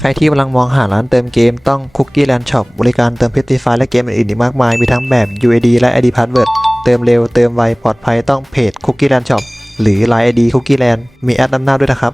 ใครที่กำลังมองหาร้านเติมเกมต้อง Cookie Land Shop บริการเติมเพชรฟรีไฟและเกมอื่นๆอีกมากมาย มีทั้งแบบ UID และ ID Password เติมเร็วเติมไวปลอดภัยต้องเพจ Cookie Land Shop หรือ Line ID Cookie Land มีแอดนำหน้าด้วยนะครับ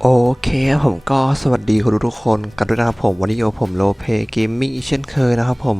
โอเคผมก็สวัสดีคุณทุกคนกันด้วยนะครับผมวันนี้อยู่กับผมโลเพเกมมิ่งเช่นเคยนะครับผม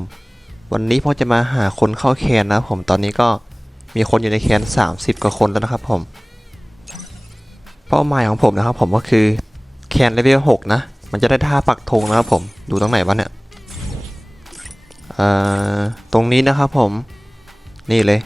วันนี้ผมจะมาหาคนเข้าแคนนะครับผมตอนนี้ก็มีคนอยู่ในแคน 30 กว่าคนแล้วนะครับผม เป้าหมายของผมนะครับ ผมก็คือแคนเลเวล6นะ มันจะได้ท่าปักธงนะครับผม ดูตรงไหนวะเนี่ยอ่าตรงนี้นะครับผม นี่เลย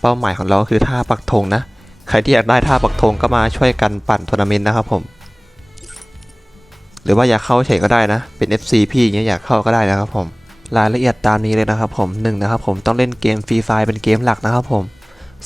เป้าหมายของเราคือท่าปักธงนะ ใครที่อยากได้ท่าปักธงก็มาช่วยกันปั่นทัวร์นาเมนต์นะครับผม หรือว่าอยากเข้าเฉยก็ได้นะ เป็น FC พี่อย่างเงี้ยอยากเข้าก็ได้นะครับผม รายละเอียดตามนี้เลยนะครับผมหนึ่งนะครับผมต้องเล่นเกมฟรีไฟเป็นเกมหลักนะครับผม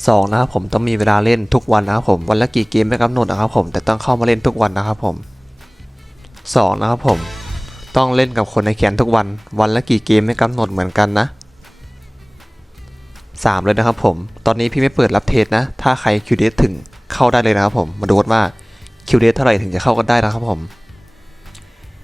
สองนะครับผมต้องมีเวลาเล่นทุกวันนะครับผมวันละกี่เกมไม่กำหนดนะครับผมแต่ต้องเข้ามาเล่นทุกวันนะครับผมสองนะครับผม ต้องเล่นกับคนในแคนทุกวัน วันละกี่เกมไม่กำหนดเหมือนกันนะสามเลยนะครับผม ตอนนี้พี่ไม่เปิดรับเทสนะ ถ้าใครคิวเดถึงเข้าได้เลยนะครับผมมาดูว่าคิวเดเท่าไหร่ถึงจะเข้ากันได้นะครับผม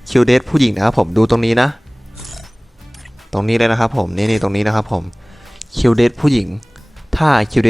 คิวเดผู้หญิงนะครับผมดูตรงนี้นะ ตรงนี้เลยนะครับผมนี่นี่ตรงนี้นะครับผมคิวเดผู้หญิง ถ้าคิวเด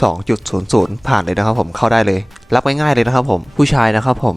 2.00 ผ่านเลยนะครับผมเข้าได้เลย รับง่ายๆเลยนะครับผมผู้ชายนะครับผม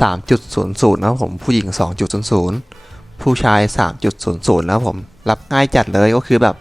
3.00 นะครับผมผู้หญิง 2.00 ผู้ชาย 3.00 นะครับผม รับง่ายจัดเลยก็คือแบบ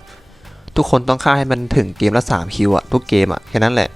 ทุกคนต้องค่าให้มันถึงเกมละ 3 คิวอะทุกเกมอะแค่นั้นแหละ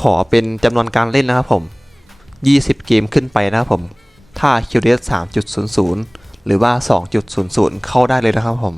ขอเป็นจำนวนการเล่นนะครับผม 20 เกมขึ้นไปนะครับผม ถ้าคิวเด3.00 หรือว่า 2.00 เข้าได้เลยนะครับผม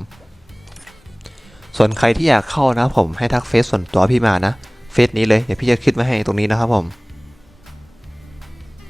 ส่วนใครที่อยากเข้านะผมให้ทักเฟซส่วนตัวพี่มานะเฟซนี้เลยเดี๋ยวพี่จะขึ้นมาให้ตรงนี้นะครับผม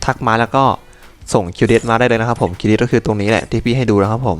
ทักมาแล้วก็ส่งคิวเดมาได้เลยนะครับผมคิวเดก็คือตรงนี้แหละที่พี่ให้ดูนะครับผม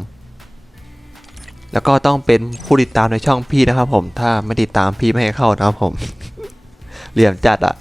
แล้วก็ต้องเป็นผู้ติดตามในช่องพี่นะครับผมถ้าไม่ติดตามพี่ไม่ให้เข้านะครับผมเหลี่ยมจัดอะ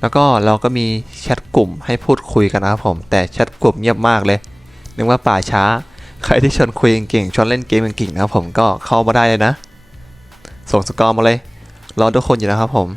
แล้วก็เราก็มีแชทกลุ่มให้พูดคุยกันนะครับผม แต่แชทกลุ่มเงียบมากเลยนึกว่าป่าช้า ใครที่ชวนคุยเก่งๆชวนเล่นเกมเก่งๆนะครับผมก็เข้ามาได้เลยนะ ส่งสกอร์มาเลยรอทุกคนอยู่นะครับผม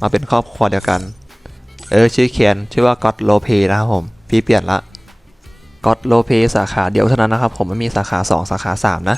มาเป็นครอบครัวเดียวกัน เออชื่อเขียนชื่อว่าก็ d โลเพนะครับผม พี่เปลี่ยนละก็ d โลเพสาขาเดียวเท่านั้นนะครับผมไม่มีสาขา 2 สาขา 3 นะ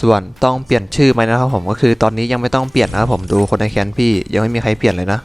ส่วนต้องเปลี่ยนชื่อไหมนะครับผมก็คือตอนนี้ยังไม่ต้องเปลี่ยนนะครับผมดูคนในแคนพี่ยังไม่มีใครเปลี่ยนเลยนะ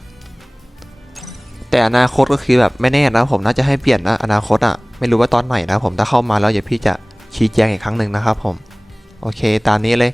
แต่อนาคตก็คือแบบไม่แน่นะครับผมน่าจะให้เปลี่ยนนะอนาคตอะไม่รู้ว่าตอนไหนนะครับผมถ้าเข้ามาแล้วเดี๋ยวพี่จะ ชี้แจงอีกครั้งหนึ่งนะครับผม โอเค ตามนี้เลย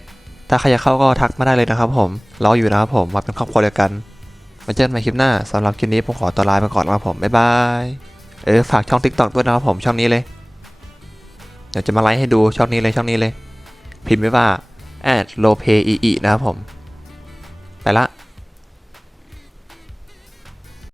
ถ้าใครจะเข้าก็ทักมาได้เลยนะครับผมรออยู่นะครับผมมาเป็นครอบครัวเดียวกันมาเจอกันใหม่คลิปหน้าสำหรับคลิปนี้ผมขอตัวลาไปก่อนนะครับผมบ๊ายบายเออฝากช่อง TikTok ด้วยนะครับผมช่องนี้เลยเดี๋ยวจะมาไลฟ์ให้ดูช่องนี้เลยช่องนี้เลย พิมพ์ไว้ว่า a d l o p e e นะครับผม ไปละ